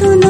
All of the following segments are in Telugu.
సమర్పింతును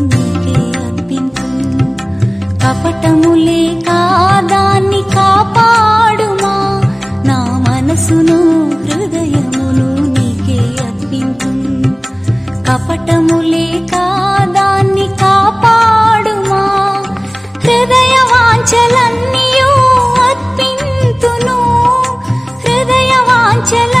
起来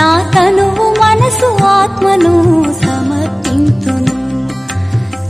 నా తనువు మనసు ఆత్మను సమర్పింతును.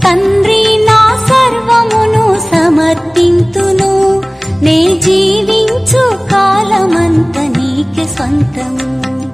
తండ్రి నా సర్వమును సమర్పింతును. నే జీవించు కాలమంత నీకే సొంతము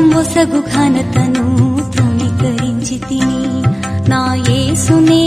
ఒసగు ఘనతను తృణీకరించి తిని నా యేసునే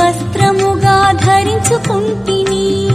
వస్త్రముగా ధరించుకుంటిని.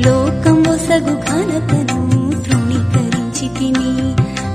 లోకం ఒసగు ఘనతను తృణీకరించి తిని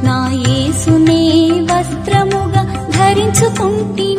నా యేసునే వస్త్రముగా ధరించుకుంటిని.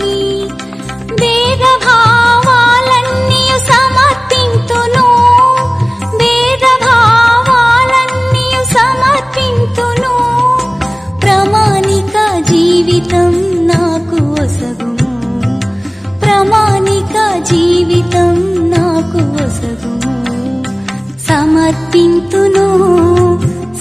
సమర్పింతును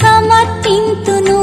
సమర్పింతును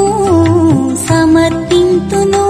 సమర్పింతును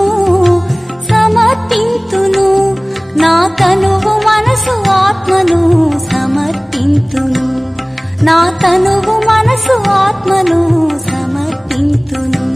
సమర్పింతును. నా తనువు మనసు ఆత్మను సమర్పింతును. నా తనువు మనసు ఆత్మను సమర్పింతును.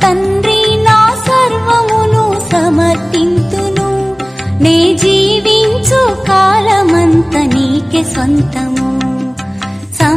తండ్రి నా సర్వమును సమర్పింతును. నే జీవించు కాలమంత నీకే సొంతము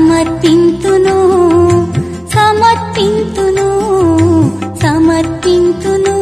సమర్పింతును సమర్పింతును సమర్పింతును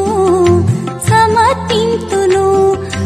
సమర్పింతును.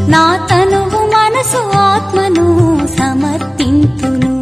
నా తనువు మనసు ఆత్మను సమర్పింతును.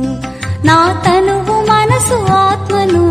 నా తనువు మనసు ఆత్మను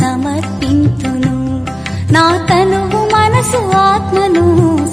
సమర్పింతును. నా తనువు మనసు ఆత్మను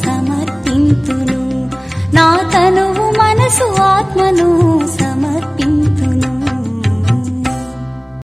సమర్పింతును. నా తనువు మనసు ఆత్మను